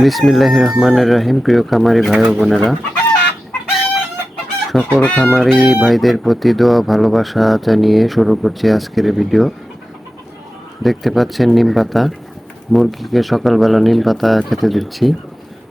বিসমিল্লাহ রহমানের রহিম, প্রিয় খামারি ভাই বোনেরা। সকল খামারি ভাইদের প্রতি দোয়া, ভালোবাসা জানিয়ে শুরু করছি আজকের ভিডিও। দেখতে পাচ্ছেন নিম পাতা। মুরগিকে সকালবেলা নিম পাতা খেতে দিচ্ছি।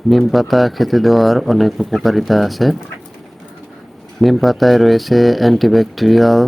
নিম পাতা খেতে দেওয়ার অনেক উপকারিতা আছে। নিম পাতায় রয়েছে অ্যান্টিব্যাকটেরিয়াল,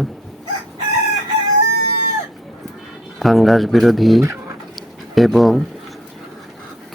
ফাঙ্গাস বিরোধী এবং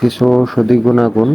কিছু ঔষধি গুণাগুণ।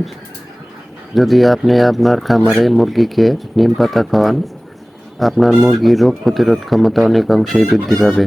যদি আপনি আপনার খামারে মুরগিকে নিম পাতা খাওয়ান, আপনার মুরগির রোগ প্রতিরোধ ক্ষমতা অনেকাংশেই বৃদ্ধি পাবে।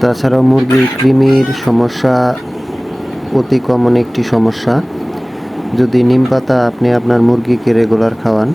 তাছাড়াও মুরগির কৃমির সমস্যা অতি কমন একটি সমস্যা। যদি নিম পাতা আপনি আপনার মুরগিকে রেগুলার খাওয়ান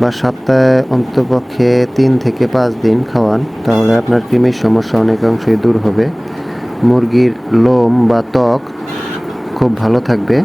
বা সপ্তাহে অন্তপক্ষে তিন থেকে পাঁচ দিন খাওয়ান, তাহলে আপনার কৃমির সমস্যা অনেকাংশই দূর হবে। মুরগির লোম বা ত্বক খুব ভালো থাকবে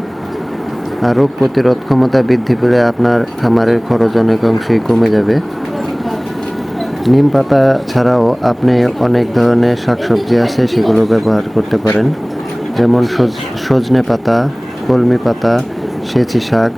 আর রোগ প্রতিরোধ ক্ষমতা বৃদ্ধি পেলে আপনার খামারের খরচ অনেক অনেকাংশেই কমে যাবে। নিম পাতা ছাড়াও আপনি অনেক ধরনের শাকসবজি আছে, সেগুলো ব্যবহার করতে পারেন। যেমন সজ- সজনে পাতা, কলমি পাতা, সেচি শাক,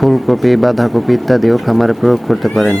ফুলকপি, বাঁধাকপি ইত্যাদিও খামারে প্রয়োগ করতে পারেন।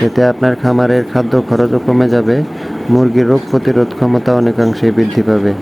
এতে আপনার খামারের খাদ্য খরচও কমে যাবে মুরগির রোগ প্রতিরোধ ক্ষমতা অনেকাংশে বৃদ্ধি পাবে।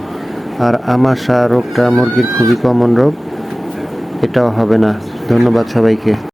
আর আমাশা রোগটা মুরগির খুবই কমন রোগ, এটাও হবে না। ধন্যবাদ সবাইকে।